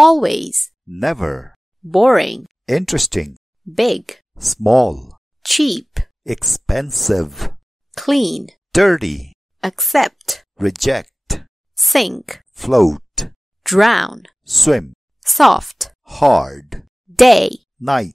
always, never, boring, interesting, big, small, cheap, expensive, clean, dirty, accept, reject, sink, float, drown, swim, soft, hard, day, night,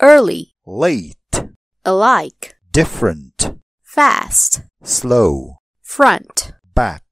early, late, alike, different, fast, slow, front, back,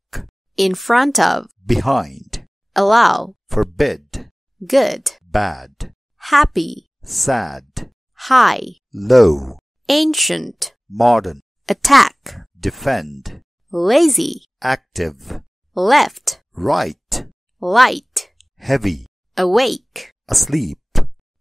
in front of, behind, allow, forbid, good, bad, happy, sad, high, low, ancient, modern, attack, defend, lazy, active, left, right, light, heavy, awake, asleep,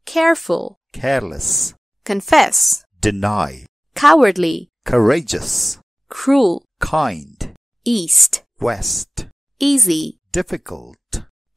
careful, careless, confess, deny, cowardly, courageous, cruel, kind, east, west, easy, difficult,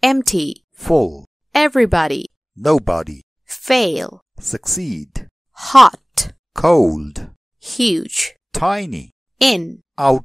empty, full, everybody, nobody, fail, succeed, hot, cold, huge, tiny, in, out,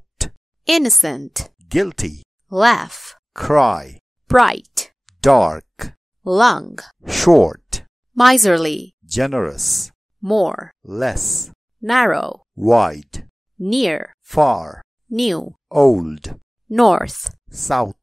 innocent, guilty, laugh, cry, bright, dark, lung, short, miserly, generous, more, less, narrow, wide, near, far, new, old, north, south,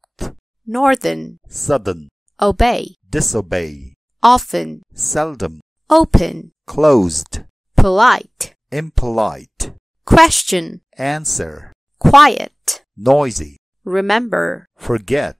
northern, southern, obey, disobey, often, seldom, open, closed, polite, impolite, question, answer, quiet, noisy, remember, forget,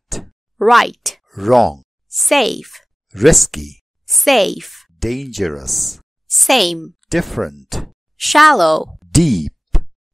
right, wrong, safe, risky, safe, dangerous, same, different, shallow, deep,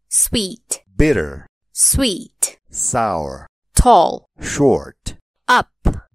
sweet, bitter, sweet, sour, tall, short, up,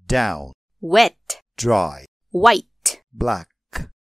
down, wet, dry, white, black,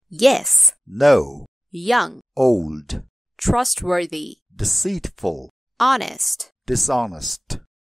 yes, no, young, old, trustworthy, deceitful, honest, dishonest,